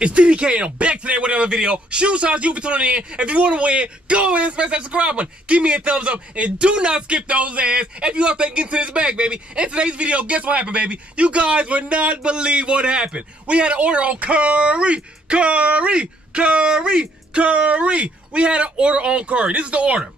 It's DDK and I'm back today with another video. Shoe size you for tuning in. If you want to win, go ahead and smash that subscribe button. Give me a thumbs up and do not skip those ads if you are thinking to this bag, baby. In today's video, guess what happened, baby? You guys would not believe what happened. We had an order on Curri, Curri, Curri, Curri. We had an order on Curri. This is the order.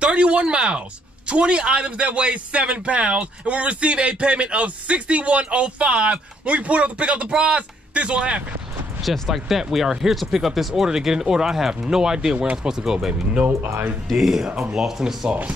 31 miles. 20 items that weigh 7 pounds, and we'll receive a payment of 61.05. When we pull up to pick up the prize, this will happen. Just like that, we are here to pick up this order to get an order. I have no idea where I'm supposed to go, baby. No idea. I'm lost in the sauce.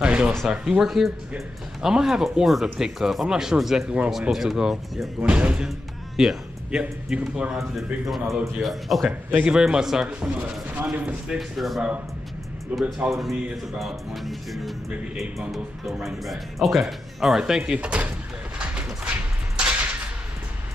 How you doing, sir? You work here? Yeah. Um, I have an order to pick up. I'm not sure exactly where I'm supposed to go. Yep, going to Elgin. Yeah. Yep, you can pull around to the big door and I'll load you up. Okay. Thank you very much, sir. Uh, with sticks, they're about a little bit taller than me. It's about one, two, maybe eight bundles. They'll in the back. Okay. All right. Thank you.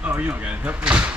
Oh, you don't got it.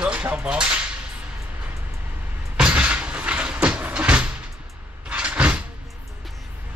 That's what I'm talking about.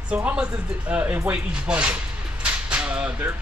So how much does it, uh, it weigh each bundle? Uh, they're,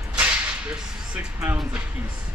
they're six pounds a piece.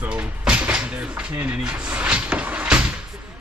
So there's 10 in each. 60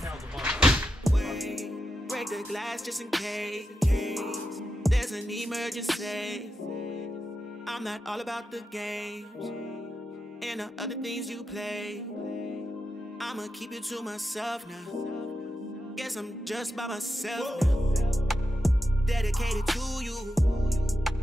pounds a bundle. Break the glass just in case. There's an emergency. I'm not all about the games and the other things you play. I'ma keep it to myself now. Guess I'm just by myself now. Dedicated to you.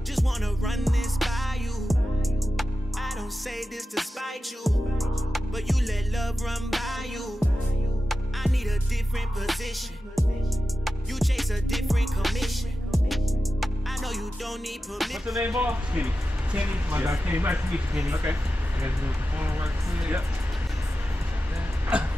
Just wanna run this by you. I don't say this to spite you, but you let love run by you. I need a different position. You chase a different commission. I know you don't need permission. What's permission. the name, boss? Kenny. Kenny. My Yes. God, Kenny. Nice to meet you, Kenny. Okay. I got to do the phone right quick. Yep.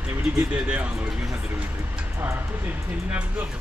And when you get there, unloaded. You don't have to do anything.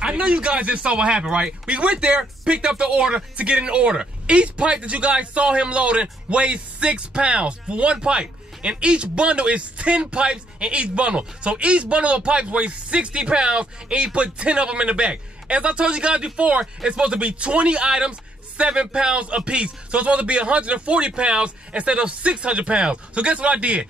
I know you guys just saw what happened, right? We went there, picked up the order to get an order. Each pipe that you guys saw him loading weighs six pounds for one pipe. And each bundle is 10 pipes in each bundle. So each bundle of pipes weighs 60 pounds and he put 10 of them in the bag. As I told you guys before, it's supposed to be 20 items, seven pounds a piece. So it's supposed to be 140 pounds instead of 600 pounds. So guess what I did?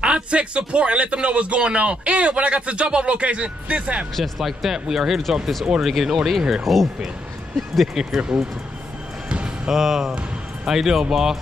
I text support and let them know what's going on. And when I got to the drop off location, this happened. Just like that, we are here to drop this order to get an order in here. Hoping. They're hoping. Uh, how you doing, boss?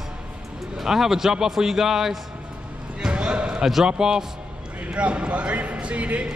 I have a drop off for you guys. Yeah, what? A drop off? Are you from CD?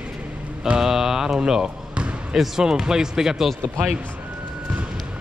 Uh, I don't know. It's from a place, they got those, the pipes.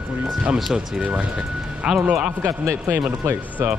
I'm gonna show it to you, they right here. I don't know, I forgot the name name of the place, so.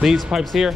These pipes here,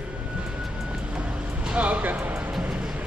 Oh, okay.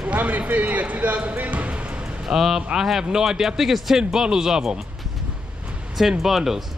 Well, how many feet? You got 2,000 feet? um, I have no idea. I think it's 10 bundles of them. 10 bundles.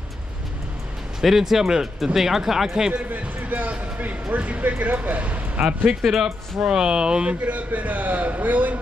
They didn't tell me the, the thing. I, I came, Should have been 2,000 feet. Where'd you pick it up at? I picked it up from, Pick it up in uh, Wheeling?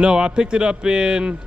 no, I picked it up in,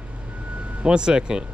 one second.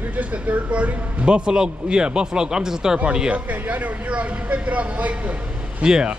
You're just a third party? Buffalo, yeah, Buffalo. I'm just a third party, Oh, yeah. Okay, yeah, I know. You're on, you picked it up Lakewood. Yeah.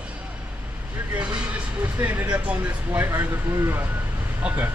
You're good. We just we're standing up on this white or the blue. Uh, Okay.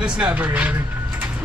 it's not very heavy.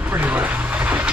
Pretty light.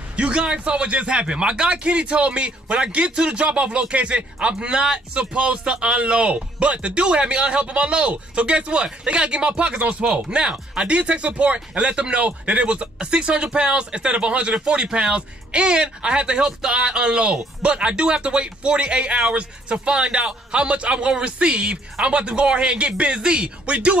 You guys saw what just happened. My guy Kenny told me when I get to the drop-off location, I'm not supposed to unload. But the dude had me unhelp him unload. So guess what? They gotta get my pockets on swole. Now, I did text support and let them know that it was 600 pounds instead of 140 pounds, and I had to help the guy unload. But I do have to wait 48 hours to find out how much I'm gonna receive. I'm about to go ahead and get busy. We do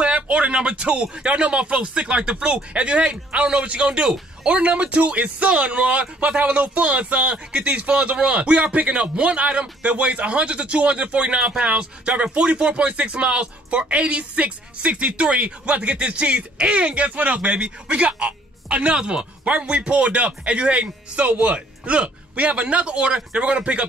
have order number two. Y'all know my flow sick like the flu. If you hating, I don't know what you're gonna do. Order number two is Sunrun. About to have a little fun, son. Get these funds to run. We are picking up one item that weighs 100 to 249 pounds, driving 44.6 miles for 86.63. We about to get this cheese. And guess what else, baby? We got uh, another one. Right when we pulled up, and you hating, so what? Look, we have another order that we're gonna pick up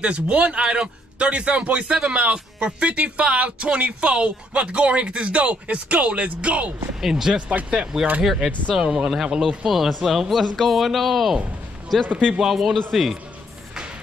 this one item 37.7 miles for 55.24. About to go ahead and get this dough. Let's go, let's go. And just like that, we are here at Sun. We're gonna have a little fun, son. What's going on? Just the people I want to see.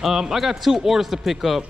Um, I got two orders to pick up.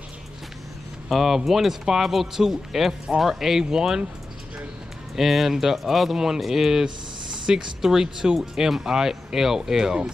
Uh, one is 502 FRA1, and the other one is 632 MILL.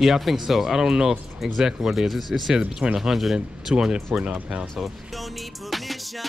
Yeah, I think so. I don't know if exactly what it is. It's, it says between 100 and 249 pounds. So don't need permission.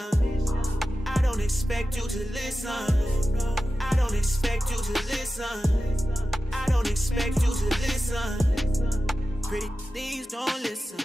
I don't expect you to listen. I don't expect you to listen. I don't expect you to listen. Pretty things don't listen.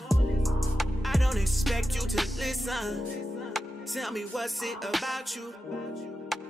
I don't expect you to listen. Tell me what's it about you?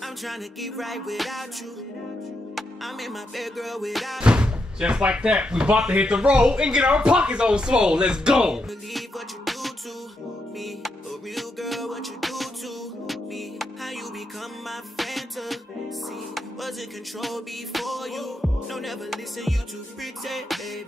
I'm trying to get right without you. I'm in my bed, girl, without you. Just like that, we about to hit the road and get our pockets on swole. Let's go. believe what you do to me. A real girl, what you do to me. How you become my fantasy. Wasn't controlled before you. No, never listen, you too pretty, baby.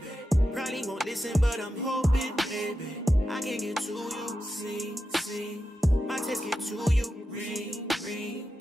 Probably won't listen, but I'm hoping, baby. I can get to you, see, see. My get to you, ring, ring.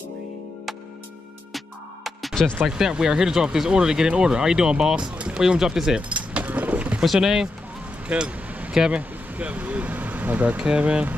Just like that, we are here to drop this order to get an order. How you doing, boss? Where you gonna drop this at? What's your name? Kevin. Kevin. Kevin. I got Kevin.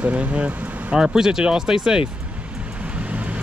Put in here. All right, appreciate you, y'all. Stay safe.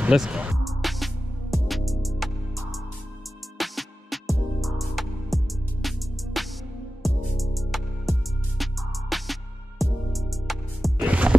Let's go.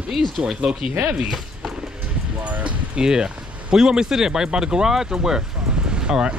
These joints low key heavy. Yeah. Where you want me to sit at? Right by the garage or where? All right.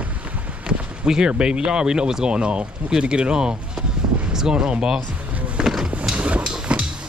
We here, baby. Y'all already know what's going on. We here to get it on. What's going on, boss?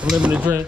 I'm living the dream.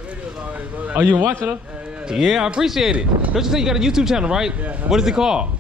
Oh, you watching them? Yeah, I appreciate it. Don't you say you got a YouTube channel, right? Yeah, What is it called?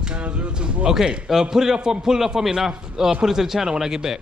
Okay, uh, put it up for pull it up for me, and I'll uh, put it to the channel when I get back.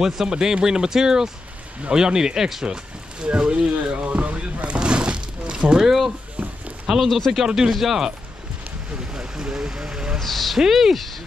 What? Somebody they ain't bring the materials? Or y'all needed extras? Yeah, we need it. Oh, no, we just out. For real? How long is it gonna take y'all to do this job? Sheesh.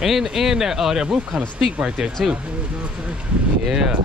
And and that uh that roof kind of steep right there too. Yeah.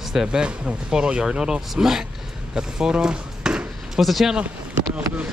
Step back. 'em with the photo. You already know those. Smack. Got the photo. What's the channel?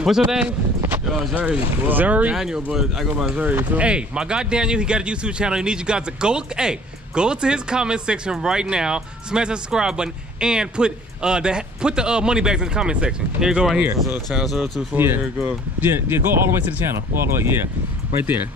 What's your name? Yo, Zuri. Well, Zuri? Daniel, but I go by Zuri. You feel me? Hey, my guy Daniel, he got a YouTube channel. He needs you guys to go. Hey, go to his comment section right now. Smash the subscribe button and put uh the put the uh, money bags in the comment section. Here you go, right here. So, channel 024, Yeah. here you go. Yeah, yeah, go all the way to the channel. Go all the way, yeah. Right there.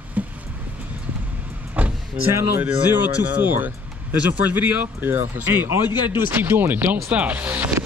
We Channel video right 024. now, That's your first video? Yeah, for sure. Hey, all you gotta do is keep doing it. Don't stop.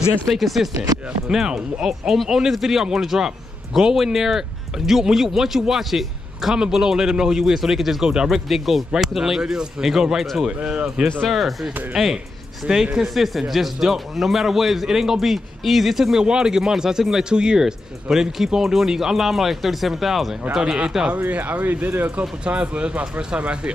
Just stay consistent. Yeah, now, o- on, on this video I'm gonna drop, go in there. You when you once you watch it, comment below, and let them know who you is, so they can just go direct. They go right to the That link and go right to it. Bet, bet, for yes, sir. Hey. Stay it. consistent. Yeah, Just don't. No matter what, it ain't gonna be easy. It took me a while to get monetized. It took me like two years. But if you keep on doing it, you, I'm I'm like thirty-seven thousand or I- thirty-eight I, I, already, I already did it a couple times, but it's my first time actually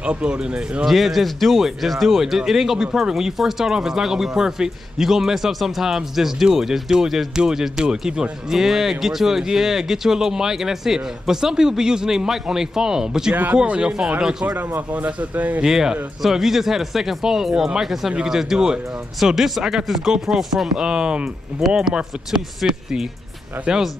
uploading it. You know Yeah, just do it. Just Yeah, do it. yeah, it ain't gonna be perfect. When you first start off, it's not gonna be perfect. You're gonna mess up sometimes. Just do it. Just do it. Just do it. Just do it. Keep doing it. Yeah, get you and yeah, get you a little mic and that's it. But some people be using a mic on their phone, but you Yeah, record on your phone, that. I don't record on my phone. That's the thing. Yeah. So if you just had a second phone or a mic or something, you could just do yeah, it. yeah. So this, I got this GoPro from um, Walmart for 250. That it. was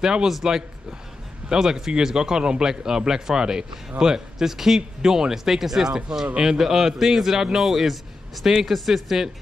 that was like that was like a few years ago. I caught it on Black uh, Black Friday. Uh-huh. But just keep doing it. Stay consistent. of- and the uh, things that I know is staying consistent.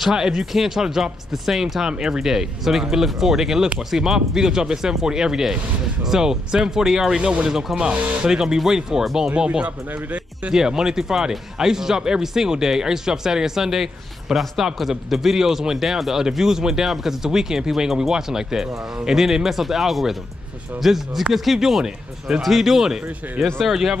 Try if you can try to drop the same time every day, so they can be looking looking forward. They can look for. It. See, my video drop at 7:40 every day. So 7:40, I already know when it's gonna come out. So they're gonna be waiting for it. Boom, You boom, boom. Dropping every day. Yeah, Monday through Friday. I used to drop every single day. I used to drop Saturday and Sunday, but I stopped because the videos went down. The, uh, the views went down because it's a weekend. People ain't gonna be watching like that, Right, and then it messed up the algorithm. sure, Just, sure. just keep doing it. sure. Just keep doing it. appreciate it, yes, sir. You have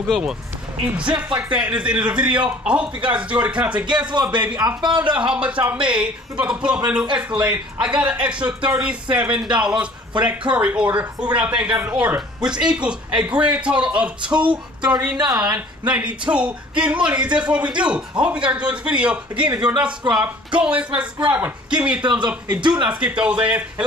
a good one. And just like that, it is the end of the video. I hope you guys enjoyed the content. Guess what, baby? I found out how much I made. We about to pull up in a new Escalade. I got an extra $37 for that Curri order. We went out there and got an order, which equals a grand total of $239.92. Getting money is just what we do. I hope you guys enjoyed this video. Again, if you're not subscribed, go and smash the subscribe button. Give me a thumbs up and do not skip those ads. And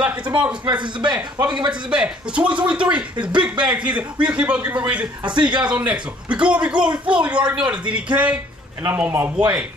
like it tomorrow, because messages are bad. Why we get messages bad? It's 2023. It's big bag season. We'll keep on giving reason. I'll see you guys on the next one. We go, we go, we flow. You already know this, DDK. And I'm on my way.